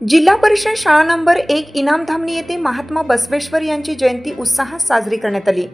जिल्हा परिषद शाळा नंबर एक इनामधामणी येथे महात्मा बसवेश्वर यांची जयंती उत्साहात साजरी करण्यात आली.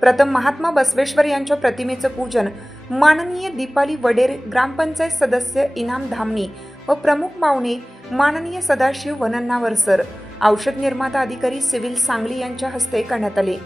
प्रथम महात्मा बसवेश्वर यांच्या प्रतिमेचं पूजन माननीय दीपाली वडेर ग्रामपंचायत सदस्य इनाम धामणी व प्रमुख पाहुणे माननीय सदाशिव वनन्नावर सर औषध निर्माता अधिकारी सिव्हिल सांगली यांच्या हस्ते करण्यात आले.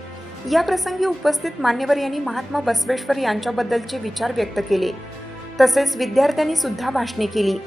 या प्रसंगी उपस्थित मान्यवर यांनी महात्मा बसवेश्वर यांच्याबद्दलचे विचार व्यक्त केले. तसेच विद्यार्थ्यांनी सुद्धा भाषणे केली.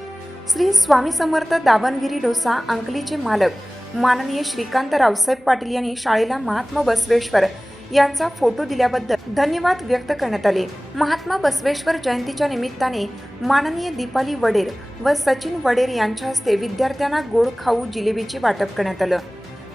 श्री स्वामी समर्थ दावणगिरी डोसा अंकलीचे मालक माननीय श्रीकांत रावसाहेब पाटील यांनी शाळेला महात्मा बसवेश्वर यांचा फोटो दिल्याबद्दल धन्यवाद व्यक्त करण्यात आले. महात्मा बसवेश्वर जयंतीच्या निमित्ताने माननीय दीपाली वडेर व सचिन वडेर यांच्या हस्ते विद्यार्थ्यांना गोड खाऊ जिलेबीचे वाटप करण्यात आलं.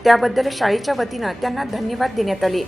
त्याबद्दल शाळेच्या वतीनं त्यांना धन्यवाद देण्यात आले.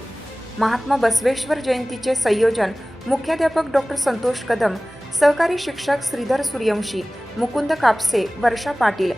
महात्मा बसवेश्वर जयंतीचे संयोजन मुख्याध्यापक डॉक्टर संतोष कदम सहकारी शिक्षक Shridhar Suryavanshi Mukund Kapse Varsha Patil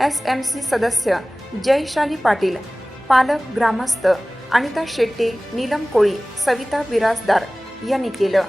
S M C सदस्य जयशाली पाटील पालक ग्रामस्थ अनिता शेट्टे नीलम कोळी सविता बिराजदार यांनी केलं.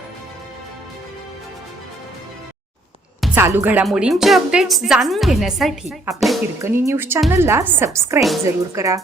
चालू घडामोडींचे अपडेट्स जाणून घेण्यासाठी आपल्या हिरकणी न्यूज चॅनलला सबस्क्राईब जरूर करा.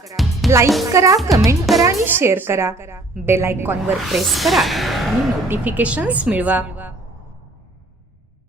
लाईक करा कमेंट करा आणि शेअर करा. बेल आयकॉनवर प्रेस करा आणि नोटिफिकेशन्स मिळवा.